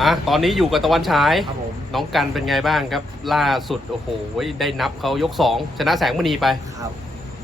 อะตอนนี้อยู่กับตะวันฉาย ครับผมน้องกันเป็นไงบ้างครับ ล่าสุดโอ้โหได้นับเขายกสองชนะแสงมณีไป ครับ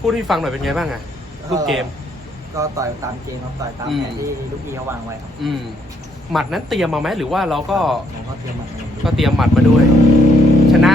พูดให้ฟังหน่อยเป็นไงบ้างอะลูกเกม ก็ต่อยตามเกมครับต่อยตามอืมแผนที่ลูกพี่เขาวางไว้ครับอืมหมัดนั้นเตรียมมาไหมหรือว่าเราก็ผมก็เตรียมมาก็เตรียมหมัดมาด้วย ชนะ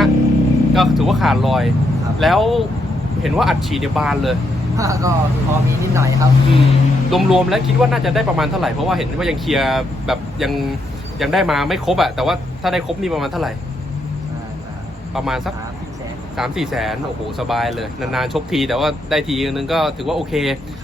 ก็ถือว่าขาดลอย ครับแล้วเห็นว่าอัดฉีดเนี่ยบานเลยก็พอมีนิดหน่อยครับอืมรวมๆแล้วคิดว่าน่าจะได้ประมาณเท่าไหร่เพราะว่าเห็นว่ายังเคลียร์แบบยัง ยังได้มาไม่ครบอะแต่ว่าถ้าได้ครบนี่ประมาณเท่าไหร่อ่าอ่าประมาณสักสามสี่แสนสามสี่แสนโอ้โหสบายเลย นานๆชกที แต่ว่าได้ทีนึงก็ถือว่าโอเค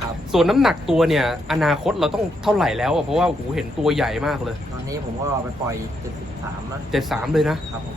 ครับ ส่วนน้ำหนักตัวเนี่ย อนาคตเราต้องเท่าไหร่แล้วอะเพราะว่าโอ้โหเห็นตัวใหญ่มากเลยตอนนี้ผมก็ไปปล่อยเจ็ดสิบสามแล้วเจ็ดสามเลยนะ ครับผม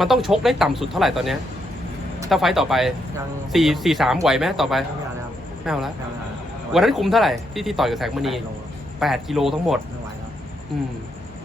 มันต้องชกได้ต่ำสุดเท่าไหร่ตอนเนี้ยถ้าไฟต์ต่อไปยังสี่สี่สามไหวไหมต่อไปไม่เอาแล้วไม่เอาละไม่เอาแล้ววันนั้นคุมเท่าไหร่ที่ที่ต่อยกับแสงมณีแปดโลแปดกิโลทั้งหมด ไม่ไหวแล้วอืม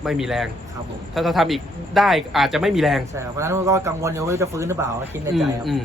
ไม่มีแรง ครับผมถ้าถ้าทำอีกได้อาจจะไม่มีแรงใช่ครับเพราะฉะนั้นก็กังวลอยู่ว่าจะฟื้นหรือเปล่าคิดในอืใจมครับอืม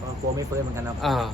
ก็กลัวไม่ฟื้นเหมือนกันครับ อ่า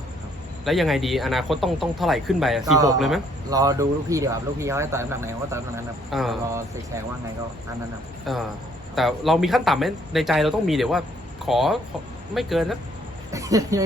แล้วยังไงดีอนาคตต้องต้องเท่าไหร่ขึ้นไปสี่หกเลยไหมรอดูลูกพี่เดี๋ยวครับลูกพี่เขาให้ต่อยน้ำหนักไหนผมก็ต่อยน้ำหนักนั้นครับอ่ารอเสกแสงว่าไงก็อันนั้นครับอ่าแต่เรามีขั้นต่ำไหมในใจเราต้องมีเดี๋ยวว่า ขอขอไม่เกินนะ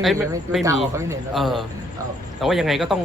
เอ้ยไม่ไม่มีกล้าออกก็ไม่เห็นแล้วเออเอาแต่ว่ายังไงก็ต้อง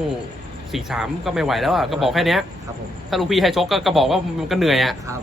สี่สามก็ไม่ไหวแล้วอะก็บอกแค่เนี้ยครับผมถ้าลูกพี่ให้ชกก็ก็บอกว่ามันก็เหนื่อยอะครับ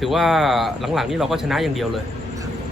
ถือว่าหลังๆนี่เราก็ชนะอย่างเดียวเลย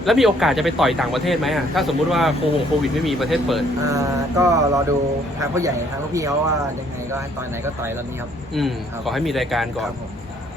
แล้วมีโอกาสจะไปต่อยต่างประเทศไหมอะถ้าสมมุติว่าโควงโควิดไม่มีประเทศเปิดอ่าก็รอดูทางผู้ใหญ่ทางลูกพี่เขาว่ายังไงก็ให้ต่อยไหนก็ต่อยตอนนี้ครับ อืมครับขอให้มีรายการก่อนครับผม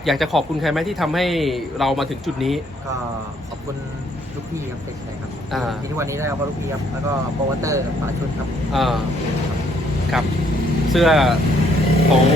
อยากจะขอบคุณใครไหมที่ทำให้เรามาถึงจุดนี้ก็ขอบคุณลูกพี่ครับเสกแสงครับอ่าที่ทุกวันนี้ได้ครับเพราะลูกพี่ครับแล้วก็โปรโมเตอร์ฝาชุดครับอ่าครับ เสื้อของ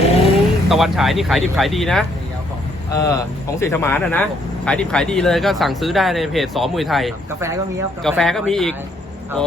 ตะวันฉายนี่ขายดิบขายดีนะนี่ครับของเออของเศรษฐมานอะนะครับผมขายดิบขายดีเลยก็สั่งซื้อได้ในเพจสอมวยไทย กาแฟก็มีครับกาแฟก็มีอีกครับโอ้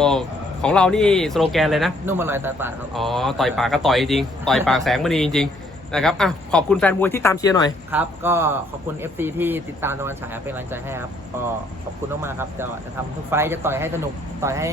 ของเรานี่สโลแกนเลยนะ นุ่มอร่อยแต่ปากครับ อ๋อ ต่อยปากก็ต่อยจริง ต่อยปากแสงมณีจริงๆนะครับ อะ ขอบคุณแฟนมวยที่ตามเชียร์หน่อย ครับ ก็ขอบคุณ FC ที่ติดตามตะวันฉายครับเป็นกำลังใจให้ครับ ก็ขอบคุณมากๆครับ จะจะทำทุกไฟท์จะต่อยให้สนุก ต่อยให้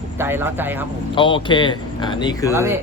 ถูกใจเล้าใจครับผม โอเค อ่า นี่คือขบณรับพี่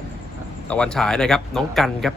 ตะวันฉายนะครับน้องกันครับ